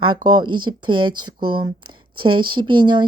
악어 이집트의 죽음 제12년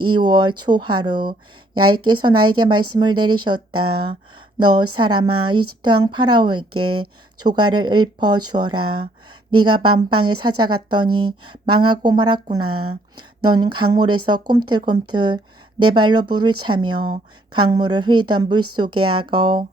12월 초하루 야훼께서 나에게 말씀을 내리셨다. 너 사람아 이집트 왕 파라오에게 조가를 읊어 주어라. 네가 만방에 찾아갔더니 망하고 말았구나. 너는 강물에서 꿈틀꿈틀 내 발로 물을 차며 강물을 흐리던 물속의 악어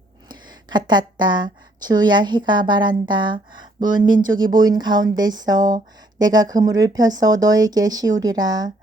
같았다. 주 야훼가 말한다. 문 민족이 모인 가운데서 내가 그물을 펴서 너에게 씌우리라.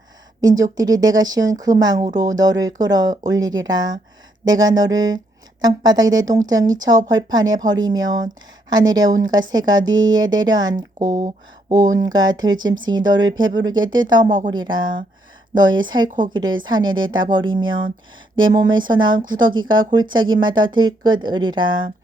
민족들이 내가 씌운 그 망으로 너를 끌어올리리라. 내가 너를 땅바닥에 내 동정이 쳐 벌판에 버리면 하늘의 온갖 새가 네 위에 내려앉고 온갖 들짐승이 너를 배부르게 뜯어 먹으리라. 너의 살코기를 산에 내다 버리면 내 몸에서 나온 구더기가 골짜기마다 들끓으리라.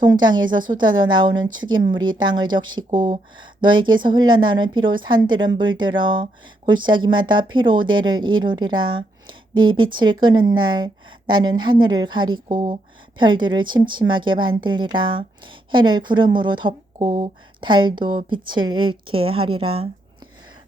송장에서 쏟아져 나오는 축인물이 땅을 적시고 너에게서 흘러나오는 피로 산들은 물들어 골짜기마다 피로 내를 이루리라. 네 빛을 끄는 날 나는 하늘을 가리고 별들을 침침하게 만들리라. 해를 구름으로 덮고 달도 빛을 잃게 하리라.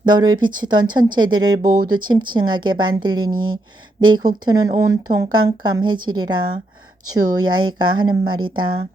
너를 비추던 천체들을 모두 침침하게 만들리니 네 국토는 온통 깜깜해지리라. 주 야훼가 하는 말이다.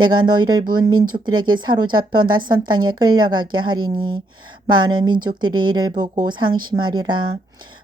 내가 너희를 문 민족들에게 사로잡혀 낯선 땅에 끌려가게 하리니 많은 민족들이 이를 보고 상심하리라.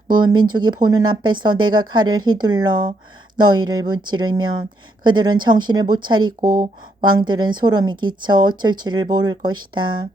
문 민족이 보는 앞에서 내가 칼을 휘둘러 너희를 무찌르면 그들은 정신을 못 차리고 왕들은 소름이 끼쳐 어쩔 줄을 모를 것이다.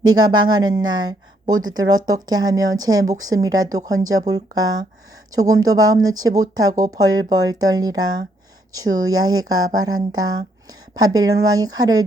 네가 망하는 날 모두들 어떻게 하면 제 목숨이라도 건져볼까. 조금도 마음 놓지 못하고 벌벌 떨리라. 주 야훼가 말한다. 바벨론 왕이 칼을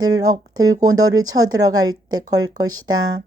들고 너를 쳐들어갈 때 걸 것이다.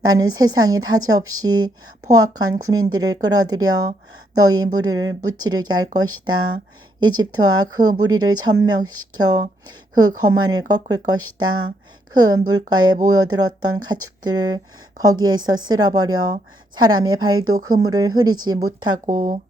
나는 세상에 다지없이 포악한 군인들을 끌어들여 너희 무리를 무찌르게 할 것이다. 이집트와 그 무리를 전멸시켜 그 거만을 꺾을 것이다. 그 물가에 모여들었던 가축들을 거기에서 쓸어버려 사람의 발도 그물을 흐리지 못하고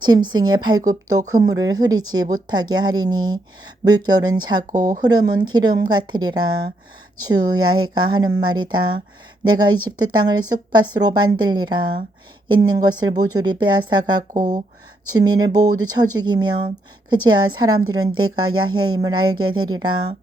짐승의 발굽도 그물을 흐리지 못하게 하리니 물결은 자고 흐름은 기름 같으리라. 주 야훼가 하는 말이다. 내가 이집트 땅을 쑥밭으로 만들리라. 있는 것을 모조리 빼앗아가고 주민을 모두 쳐 죽이면 그제야 사람들은 내가 야훼임을 알게 되리라.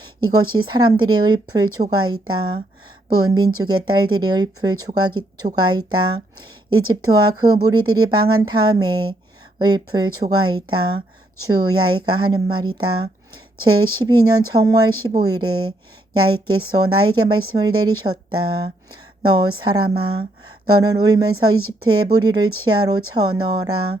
이것이 사람들의 읊을 조가이다. 문 민족의 딸들의 읊을 조가기, 조가이다. 이집트와 그 무리들이 망한 다음에 읊을 조가이다. 주 야훼가 하는 말이다. 제 12년 정월 15일에 야훼께서 나에게 말씀을 내리셨다. 너 사람아 너는 울면서 이집트의 무리를 지하로 쳐 넣어라.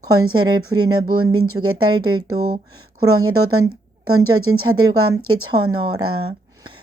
건세를 부리는 문 민족의 딸들도 구렁에 너던 던져진 자들과 함께 쳐 넣어라.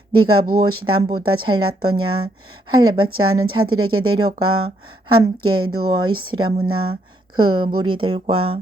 네가 무엇이 남보다 잘났더냐 할례받지 않은 자들에게 내려가 함께 누워 있으려무나 그 무리들과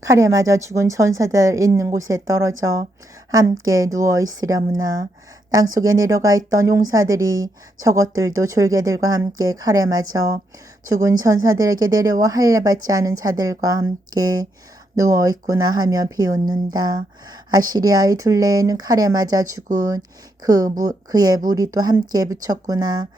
칼에 맞아 죽은 전사들 있는 곳에 떨어져 함께 누워 있으려무나 땅속에 내려가 있던 용사들이 저것들도 졸개들과 함께 칼에 맞아 죽은 전사들에게 내려와 할례받지 않은 자들과 함께 누워 있구나 하며 비웃는다. 아시리아의 둘레에는 칼에 맞아 죽은 그 무, 그의 무리도 함께 붙였구나.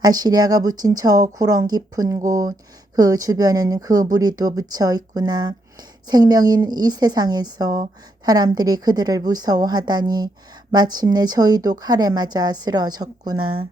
아시리아가 묻힌 저 구렁 깊은 곳, 그 주변에는 그 무리도 묻혀 있구나. 생명인 이 세상에서 사람들이 그들을 무서워하다니 마침내 저희도 칼에 맞아 쓰러졌구나.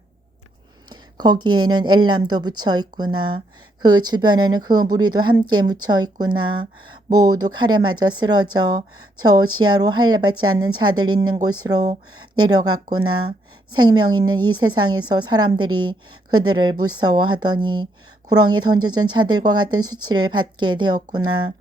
거기에는 엘람도 묻혀 있구나. 그 주변에는 그 무리도 함께 묻혀 있구나. 모두 칼에 맞아 쓰러져 저 지하로 할례받지 않는 자들 있는 곳으로 내려갔구나. 생명 있는 이 세상에서 사람들이 그들을 무서워하더니 구렁에 던져진 자들과 같은 수치를 받게 되었구나.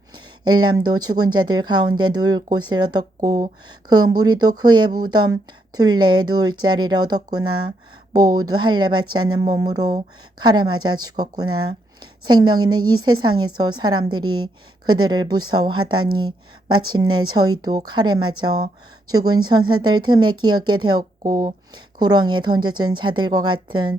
엘람도 죽은 자들 가운데 누울 곳을 얻었고 그 무리도 그의 무덤 둘레에 누울 자리를 얻었구나. 모두 할례받지 않는 몸으로 칼에 맞아 죽었구나. 생명 있는 이 세상에서 사람들이 그들을 무서워하다니 마침내 저희도 칼에 맞아 죽은 선사들 틈에 기억게 되었고 구렁에 던져진 자들과 같은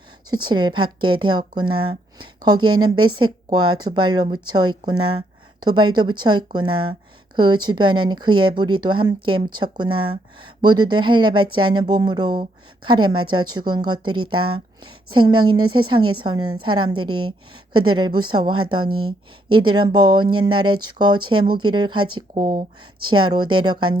수치를 받게 되었구나. 거기에는 매색과 두 발로 묻혀 있구나. 두 발도 묻혀 있구나. 그 주변은 그의 무리도 함께 묻혔구나. 모두들 할례받지 않은 몸으로 칼에 맞아 죽은 것들이다. 생명 있는 세상에서는 사람들이 그들을 무서워하더니 이들은 먼 옛날에 죽어 제 무기를 가지고 지하로 내려간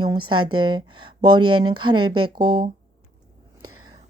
용사들 머리에는 칼을 베고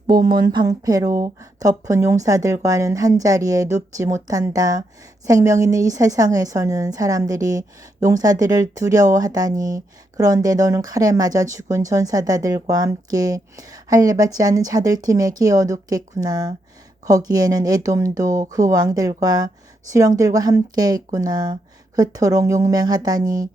몸은 방패로 덮은 용사들과는 한자리에 눕지 못한다. 생명 있는 이 세상에서는 사람들이 용사들을 두려워하다니 그런데 너는 칼에 맞아 죽은 전사자들과 함께 할례받지 않은 자들 팀에 기어 눕겠구나. 거기에는 에돔도 그 왕들과 수령들과 함께 있구나. 그토록 용맹하다니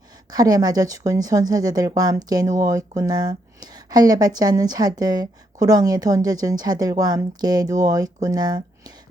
칼에 맞아 죽은 선사자들과 함께 누워 있구나. 할례받지 않는 자들, 구렁이에 던져준 자들과 함께 누워 있구나.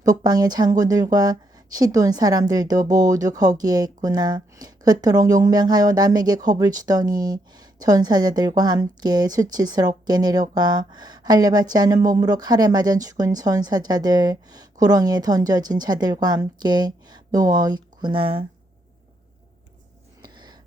북방의 장군들과 시돈 사람들도 모두 거기에 있구나. 그토록 용맹하여 남에게 겁을 주더니 전사자들과 함께 수치스럽게 내려가 할례받지 않은 몸으로 칼에 맞아 죽은 전사자들, 구렁이에 던져진 자들과 함께 누워 있구나.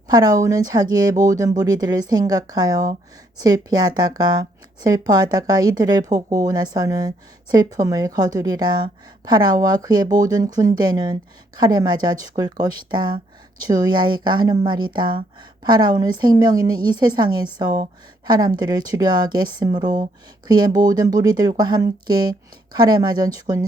파라오는 자기의 모든 무리들을 생각하여 슬피하다가 슬퍼하다가 이들을 보고 나서는 슬픔을 거두리라. 파라오와 그의 모든 군대는 칼에 맞아 죽을 것이다. 주 야훼가 하는 말이다. 파라오는 생명 있는 이 세상에서 사람들을 주려하게 했으므로 그의 모든 무리들과 함께 칼에 맞아 죽은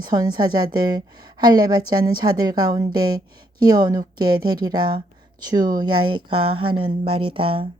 선사자들 할례받지 않은 자들 가운데 끼어 눕게 되리라. 주 야훼가 하는 말이다.